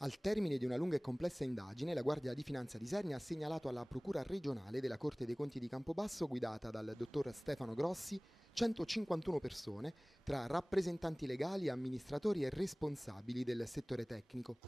Al termine di una lunga e complessa indagine, la Guardia di Finanza di Sernia ha segnalato alla Procura regionale della Corte dei Conti di Campobasso, guidata dal dottor Stefano Grossi, 151 persone, tra rappresentanti legali, amministratori e responsabili del settore tecnico,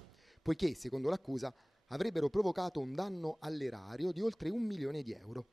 poiché, secondo l'accusa, avrebbero provocato un danno all'erario di oltre un milione di euro.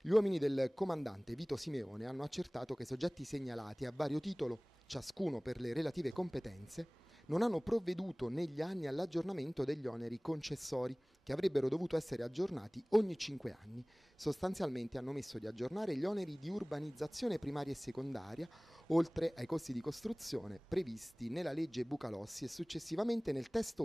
Gli uomini del comandante Vito Simeone hanno accertato che i soggetti segnalati a vario titolo, ciascuno per le relative competenze, non hanno provveduto negli anni all'aggiornamento degli oneri concessori che avrebbero dovuto essere aggiornati ogni cinque anni. Sostanzialmente hanno messo di aggiornare gli oneri di urbanizzazione primaria e secondaria, oltre ai costi di costruzione previsti nella legge Bucalossi e successivamente nel testo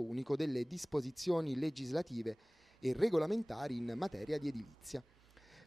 unico delle disposizioni legislative e regolamentari in materia di edilizia.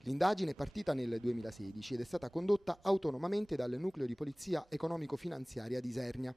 L'indagine è partita nel 2016 ed è stata condotta autonomamente dal nucleo di polizia economico-finanziaria di Isernia.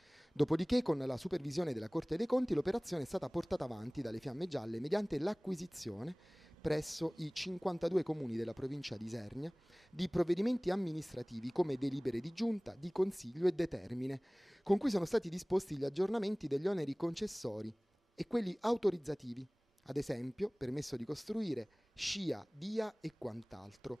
Dopodiché, con la supervisione della Corte dei Conti, l'operazione è stata portata avanti dalle Fiamme Gialle mediante l'acquisizione presso i 52 comuni della provincia di Isernia di provvedimenti amministrativi come delibere di giunta, di consiglio e determine, con cui sono stati disposti gli aggiornamenti degli oneri concessori e quelli autorizzativi. Ad esempio permesso di costruire, scia, dia e quant'altro.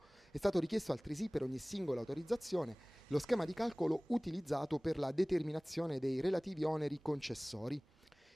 È stato richiesto altresì per ogni singola autorizzazione lo schema di calcolo utilizzato per la determinazione dei relativi oneri concessori.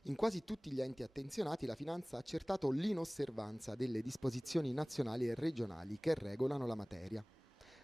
In quasi tutti gli enti attenzionati la finanza ha accertato l'inosservanza delle disposizioni nazionali e regionali che regolano la materia.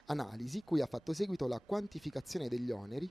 Analisi cui ha fatto seguito la quantificazione degli oneri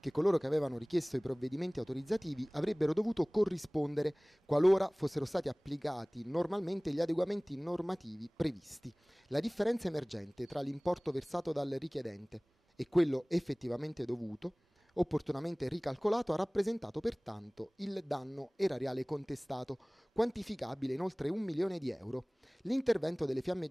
che coloro che avevano richiesto i provvedimenti autorizzativi avrebbero dovuto corrispondere qualora fossero stati applicati normalmente gli adeguamenti normativi previsti. La differenza emergente tra l'importo versato dal richiedente e quello effettivamente dovuto opportunamente ricalcolato, ha rappresentato pertanto il danno erariale contestato, quantificabile in oltre un milione di euro. L'intervento delle fiamme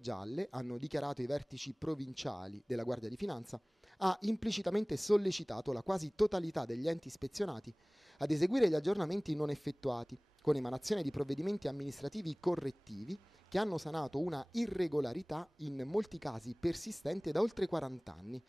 gialle, hanno dichiarato i vertici provinciali della Guardia di Finanza, ha implicitamente sollecitato la quasi totalità degli enti ispezionati ad eseguire gli aggiornamenti non effettuati, con emanazione di provvedimenti amministrativi correttivi che hanno sanato una irregolarità in molti casi persistente da oltre 40 anni.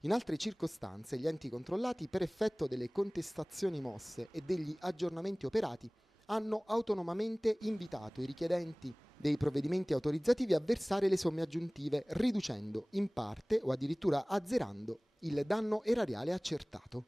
In altre circostanze gli enti controllati, per effetto delle contestazioni mosse e degli aggiornamenti operati, hanno autonomamente invitato i richiedenti dei provvedimenti autorizzativi a versare le somme aggiuntive, riducendo in parte o addirittura azzerando il danno erariale accertato.